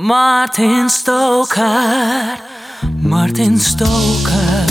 Martin Stoker, Martin Stoker,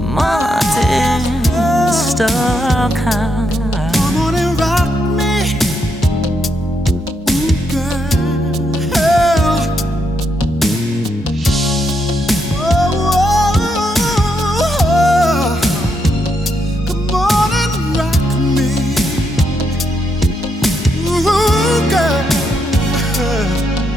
Martin Stoker.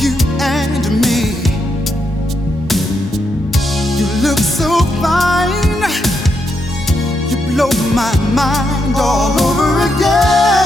You and me. You look so fine, you blow my mind all over again.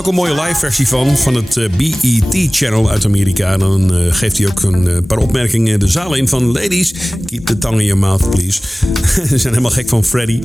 Ook een mooie live versie van, van het eh, BET-channel uit Amerika. En dan eh, geeft hij ook een eh, paar opmerkingen de zaal in van... Ladies, keep the tongue in your mouth, please. Ze zijn helemaal gek van Freddy.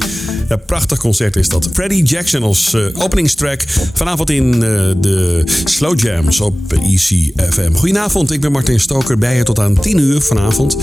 Ja, prachtig concert is dat. Freddy Jackson als eh, openingstrack. Vanavond in de Slow Jams op ECFM. Goedenavond, ik ben Martin Stoker. Bij je tot aan 10 uur vanavond.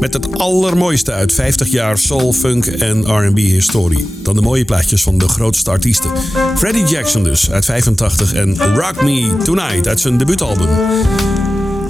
Met het allermooiste uit 50 jaar soul, funk en R&B historie. Dan de mooie plaatjes van de grootste artiesten. Freddie Jackson dus, uit 85. En Rock Me Tonight, uit zijn debuutalbum.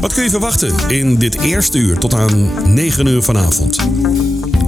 Wat kun je verwachten in dit eerste uur tot aan 9 uur vanavond?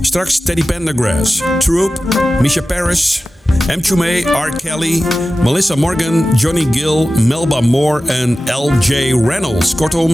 Straks Teddy Pendergrass, Troop, Misha Paris, M. Chumé, R. Kelly, Melissa Morgan, Johnny Gill, Melba Moore en L.J. Reynolds. Kortom,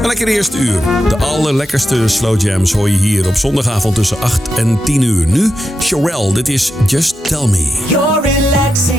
een lekker eerste uur. De allerlekkerste slow jams hoor je hier op zondagavond tussen 8 en 10 uur. Nu Sherelle, dit is Just Tell Me. Your relaxing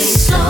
so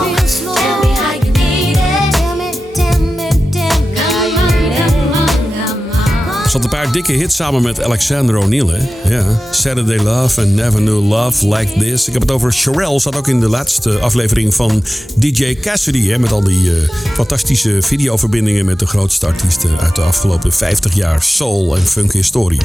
dikke hit samen met Alexander O'Neill. Ja. Saturday Love and Never Knew Love Like This. Ik heb het over Sherelle. Zat ook in de laatste aflevering van DJ Cassidy. Hè, met al die uh, fantastische videoverbindingen met de grootste artiesten uit de afgelopen 50 jaar soul en funk historie.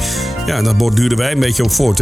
Ja, daar borduren wij een beetje op voort.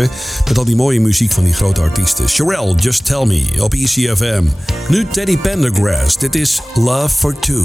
Met al die mooie muziek van die grote artiesten. Sherelle, Just Tell Me op ECFM. Nu Teddy Pendergrass. Dit is Love for Two.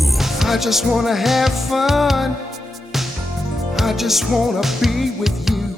I just wanna have fun. I just wanna be with you,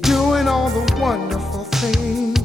doing all the wonderful things,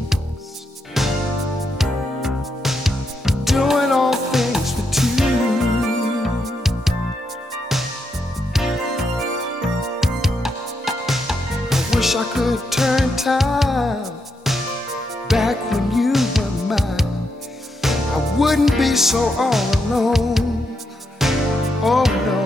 doing all things for two. I wish I could turn time back when you were mine. I wouldn't be so all alone. Oh no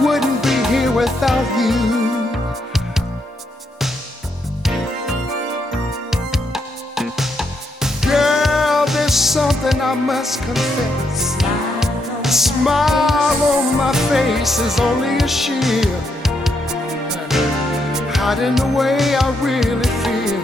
wouldn't be here without you. Girl, there's something I must confess. The smile on my face is only a shield, hiding the way I really feel.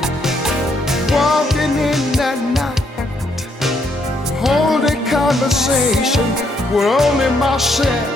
Walking in that night, holding conversation with only myself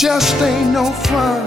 just ain't no fun.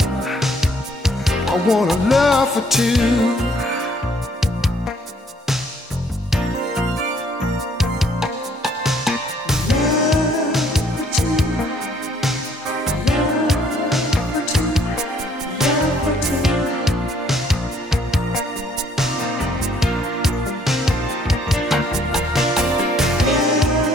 I want a love for two.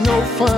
no fun.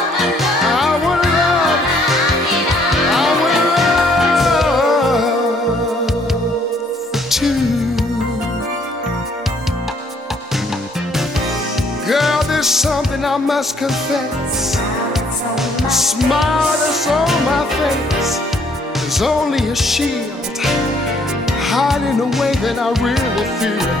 and I really feel it.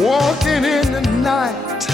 Walking in the night,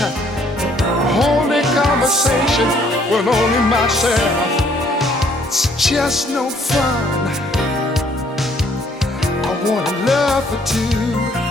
holding conversation with only myself. It's just no fun. I want love for two.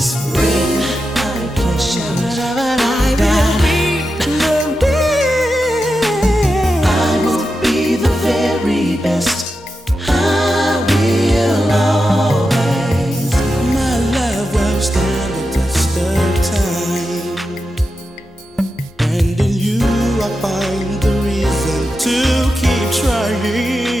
keep trying.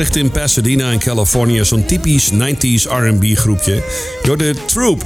opgericht in Pasadena in Californië. Zo'n typisch 90s RB groepje. Door de Troop.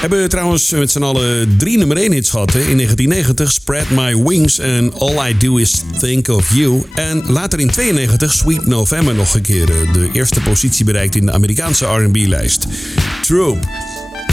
Hebben trouwens met z'n allen drie nummer 1 hits gehad. Hè? In 1990 Spread My Wings en All I Do Is Think Of You. En later in 92 Sweet November nog een keer. Eh, de eerste positie bereikt in de Amerikaanse R&B lijst. Troop.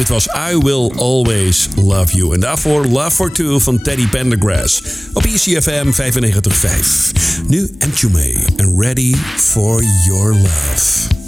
Dit was I Will Always Love You. En daarvoor Love for Two van Teddy Pendergrass. Op ECFM 95.5. Nu Entume en Ready for Your Love.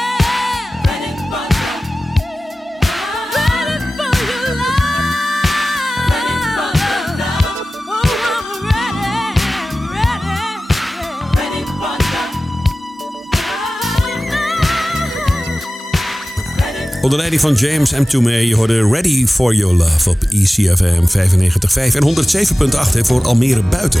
Onder leiding van James M. Toomey. Je hoorde Ready for Your Love op ECFM 95.5 en 107.8 voor Almere Buiten.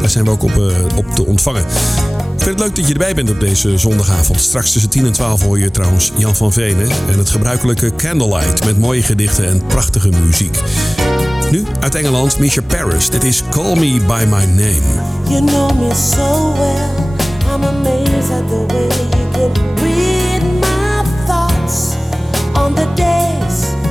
Daar zijn we ook op, eh, op te ontvangen. Ik vind het leuk dat je erbij bent op deze zondagavond. Straks tussen 10 en 12 hoor je trouwens Jan van Venen en het gebruikelijke Candlelight met mooie gedichten en prachtige muziek. Nu uit Engeland, Misha Paris. Dit is Call Me By My Name. You know me so well. I'm amazed at the way you can breathe.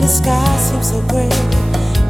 the sky seems so gray.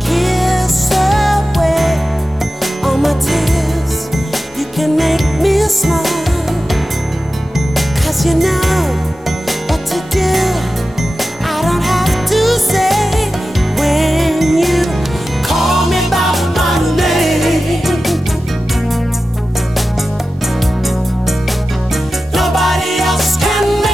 Kiss away all my tears. You can make me you know.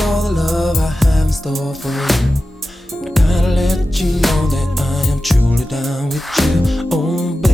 all the love I have in store for you. I gotta let you know that I am truly down with you. Oh,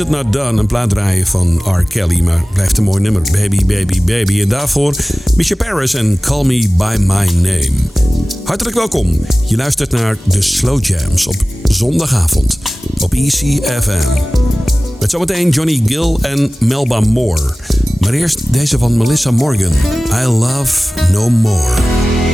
het naar Done, een plaat draaien van R. Kelly. Maar blijft een mooi nummer. Baby, baby, baby. En daarvoor Misha Paris en Call Me By My Name. Hartelijk welkom. Je luistert naar de Slow Jams op zondagavond op ECFM. Met zometeen Johnny Gill en Melba Moore. Maar eerst deze van Melissa Morgan. I Love No More.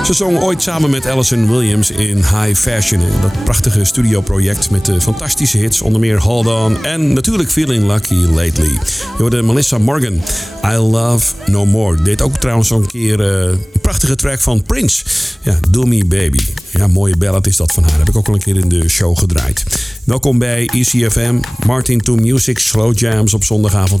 Zong ooit samen met Alison Williams in High Fashion. Dat prachtige studioproject met de fantastische hits. Onder meer Hold On en natuurlijk Feeling Lucky Lately. Je hoorde Melissa Morgan. I Love No More. Deed ook trouwens een keer eh, een prachtige track van Prince. Ja, Do Me Baby. Ja, mooie ballad is dat van haar. Heb ik ook al een keer in de show gedraaid. Welkom bij ECFM. Martin to Music Slow Jams op zondagavond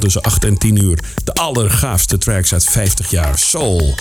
tussen 8 en 10 uur. De allergaafste tracks uit 50 jaar soul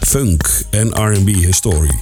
funk en R&B historie.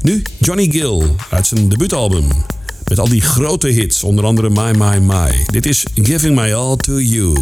Nu Johnny Gill uit zijn debuutalbum. Met al die grote hits, onder andere My My My. Dit is Giving My All To You.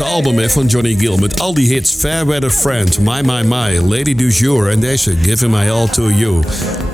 Eerste album van Johnny Gill met al die hits. Fair Weather Friend, My My My, Lady Du Jour en deze Giving My All To You.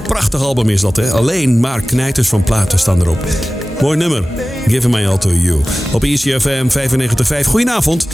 Prachtig album is dat hè. Alleen maar knijters van platen staan erop. Mooi nummer. Giving My All To You. Op ECFM 95.5. Goedenavond.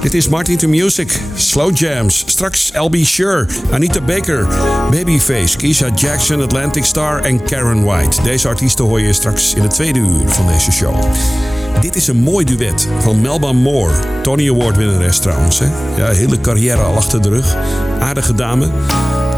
Dit is Martin to Music. Slow Jams. Straks LB Sure, Anita Baker, Babyface, Keisha Jackson, Atlantic Star en Karen White. Deze artiesten hoor je straks in het tweede uur van deze show. Dit is een mooi duet van Melba Moore. Tony Award winnares trouwens. Hè? Ja, hele carrière al achter de rug. Aardige dame.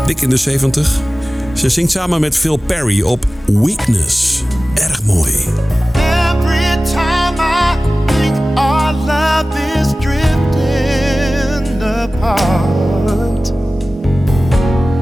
Dik in de 70. Ze zingt samen met Phil Perry op Weakness. Erg mooi. Every time I think our love is drifting apart,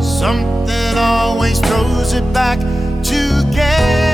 something always throws it back together.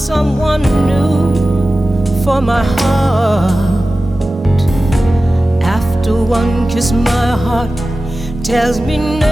Someone new for my heart, after one kiss, my heart tells me never.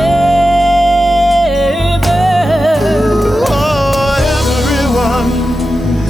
Oh, everyone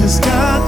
has got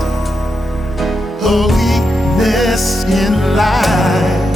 a weakness in life.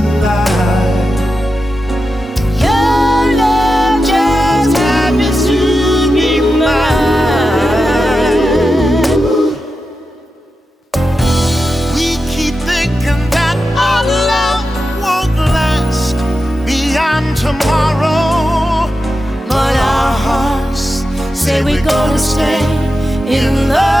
in love.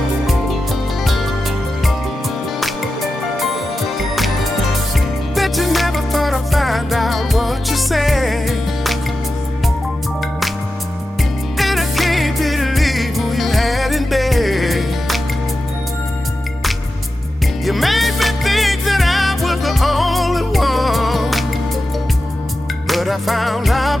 found out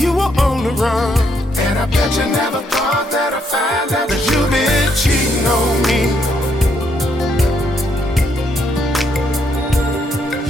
you were on the run. And I bet you never thought that I'd find out that you've been cheating on me.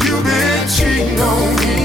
You've been cheating on me.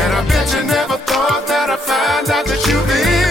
And I bet you never thought that I'd find out that you've been.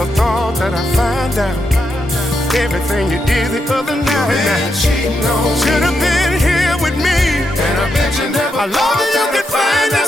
Never thought that I'd find out everything you did the other night. Should have been here with me. And I bet you never I love that you could find the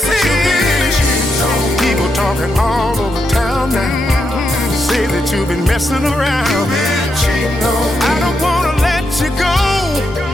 People talking all over town now. Say that you've been messing around. I don't wanna let you go.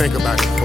Think about it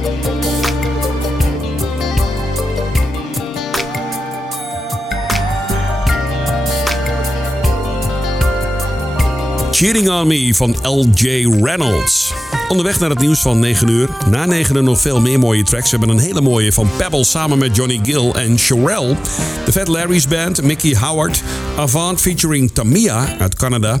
Cheating on Me van L.J. Reynolds. Onderweg naar het nieuws van 9 uur. Na 9 uur nog veel meer mooie tracks. We hebben een hele mooie van Pebble samen met Johnny Gill en Sherelle. De Fat Larry's Band, Mickey Howard. Avant featuring Tamia uit Canada.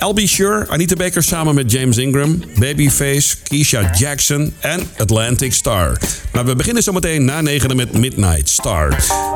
LB Sure, Anita Baker samen met James Ingram. Babyface, Keisha Jackson en Atlantic Star. Maar we beginnen zometeen na 9 met Midnight Star.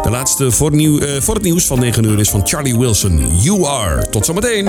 De laatste voor, eh, voor het nieuws van 9 uur is van Charlie Wilson. You Are. Tot zometeen.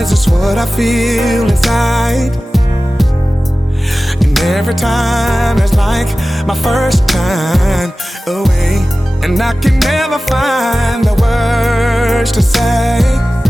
Butterflies is what I feel inside. And every time it's like my first time away. And I can never find the words to say.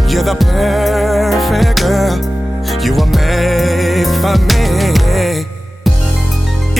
You're the perfect girl. You were made for me.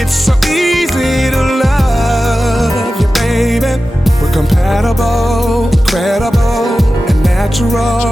It's so easy to love you, baby. We're compatible, credible, and natural.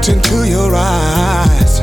Looked into your eyes.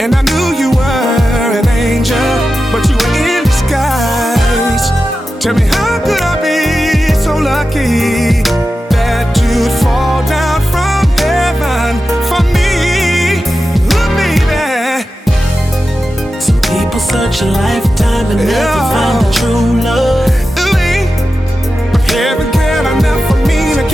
And I knew